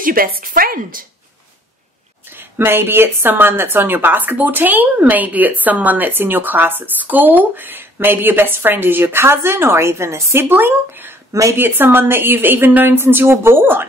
Who's your best friend? Maybe it's someone that's on your basketball team. Maybe it's someone that's in your class at school. Maybe your best friend is your cousin or even a sibling. Maybe it's someone that you've even known since you were born.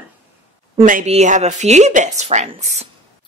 Maybe you have a few best friends.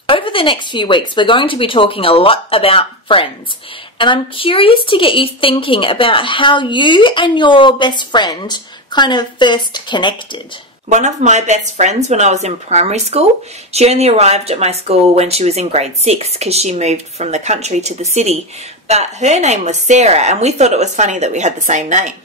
Over the next few weeks, we're going to be talking a lot about friends. And I'm curious to get you thinking about how you and your best friend kind of first connected. One of my best friends when I was in primary school, she only arrived at my school when she was in grade six because she moved from the country to the city. But her name was Sarah, and we thought it was funny that we had the same name.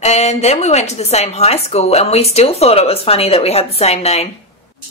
And then we went to the same high school, and we still thought it was funny that we had the same name.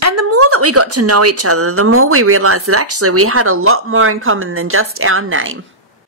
And the more that we got to know each other, the more we realised that actually we had a lot more in common than just our name.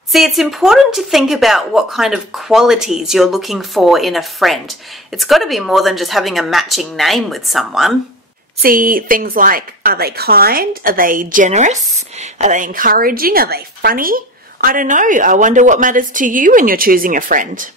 See, it's important to think about what kind of qualities you're looking for in a friend. It's got to be more than just having a matching name with someone. See, things like are they kind? Are they generous? Are they encouraging? Are they funny? I don't know. I wonder what matters to you when you're choosing a friend.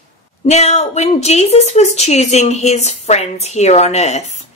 Now, when Jesus was choosing his friends here on earth,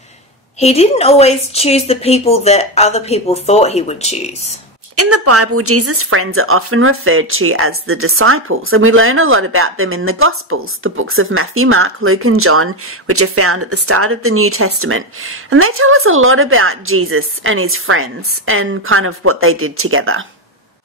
he didn't always choose the people that other people thought he would choose. In the Bible, Jesus' friends are often referred to as the disciples, and we learn a lot about them in the Gospels, the books of Matthew, Mark, Luke, and John, which are found at the start of the New Testament. And they tell us a lot about Jesus and his friends and kind of what they did together.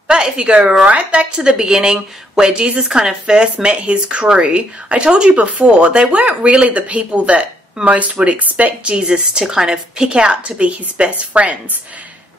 But if you go right back to the beginning, where Jesus kind of first met his crew, I told you before, they weren't really the people that most would expect Jesus to kind of pick out to be his best friends.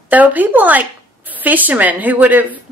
They were people like fishermen who would have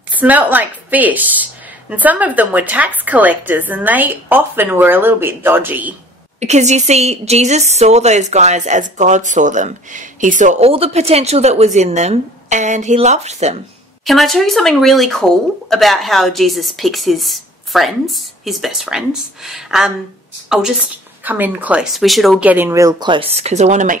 smelt like fish. And some of them were tax collectors and they often were a little bit dodgy. Because you see, Jesus saw those guys as God saw them. He saw all the potential that was in them and he loved them. Can I tell you something really cool about how Jesus picks his friends, his best friends? Um, I'll just come in close. We should all get in real close because I want to make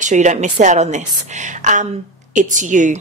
sure you don't miss out on this. Um, it's you.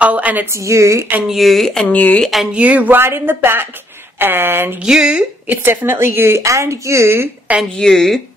Oh, and it's you and you and you and you right in the back and you. It's definitely you and you and you.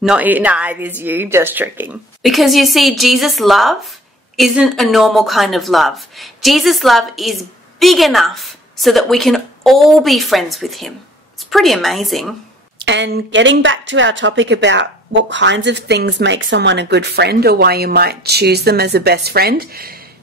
Not you. Nah, it is you. Just tricking. Because you see, Jesus' love isn't a normal kind of love. Jesus' love is big enough so that we can all be friends with him. It's pretty amazing. And getting back to our topic about what kinds of things make someone a good friend or why you might choose them as a best friend,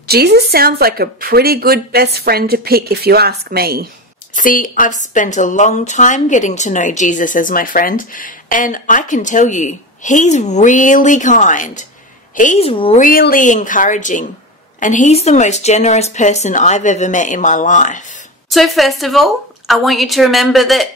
Jesus sounds like a pretty good best friend to pick if you ask me. See, I've spent a long time getting to know Jesus as my friend, and I can tell you, he's really kind. He's really encouraging, and he's the most generous person I've ever met in my life. So, first of all, I want you to remember that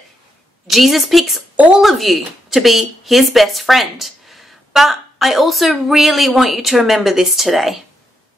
Jesus picks all of you to be his best friend. But I also really want you to remember this today.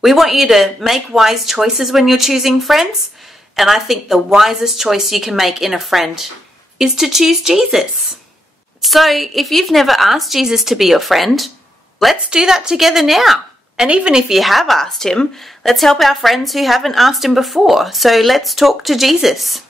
We want you to make wise choices when you're choosing friends, and I think the wisest choice you can make in a friend is to choose Jesus. So, if you've never asked Jesus to be your friend, let's do that together now. And even if you have asked him, let's help our friends who haven't asked him before. So, let's talk to Jesus.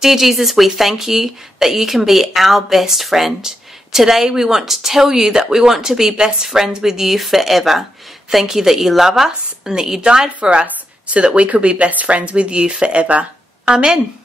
Dear Jesus, we thank you that you can be our best friend. Today, we want to tell you that we want to be best friends with you forever. Thank you that you love us and that you died for us so that we could be best friends with you forever. Amen.